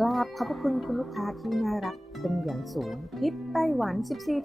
กราบขอบพระคุณคุณลูกค้าที่น่ารักเป็นอย่างสูงทริปไต้หวัน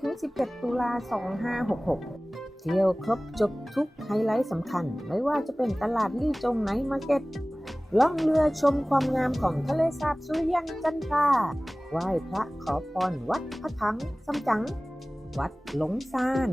14-17 ตุลา 2566 เที่ยวครบจบทุกไฮไลท์สำคัญ ไม่ว่าจะเป็นตลาดลี่จงไหนมาร์เก็ตล่องเรือชมความงามของทะเลสาบสุริยันจันทราไหว้พระขอพรวัดพระถังซัมจั๋งวัดหลงซาน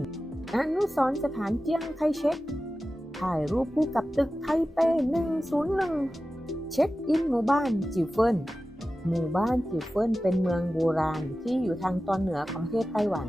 อนุสรสถานเจียงไคเช็คถ่ายรูปคู่กับตึกไทเป 101 เช็คอินหมู่บ้านจิวเฟิน หมู่บ้านจิวเฟินเป็นเมืองโบราณที่อยู่ทางตอนเหนือของประเทศไต้หวัน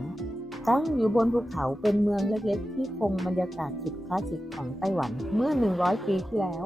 ตั้งอยู่บนภูเขาเป็นเมืองเล็กๆ ที่คงบรรยากาศสุดคลาสสิกของไต้หวันเมื่อ 100 ปีที่แล้ว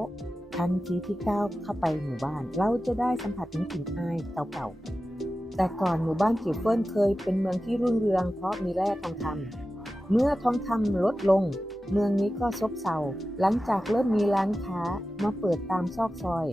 ทันทีที่ก้าวเข้าไปหมู่บ้าน เราจะได้สัมผัสถึงกลิ่นอายเก่าๆ แต่ก่อนหมู่บ้านจิวเฟินเคยเป็นเมืองที่รุ่งเรืองเพราะมีแร่ทองคำเมื่อทองคำลดลงเมืองนี้ก็ซบเซาหลังจากเริ่มมีร้านค้ามาเปิดตามซอกซอย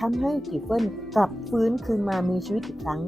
ทำให้จิวเฟินกลับฟื้นคืนมามีชีวิตอีกครั้ง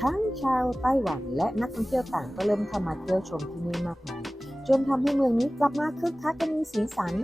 ทั้งชาวไต้หวันและนักท่องเที่ยวต่างก็เริ่มเข้ามาเที่ยวชมที่นี่มากมายจนทำให้เมืองนี้กลับมาคึกคักและมีสีสัน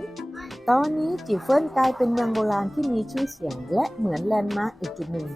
ตอนนี้จิเฟินกลายเป็นเมืองโบราณที่มีชื่อเสียง และเหมือนแลนด์มาร์กอีกจุดหนึ่ง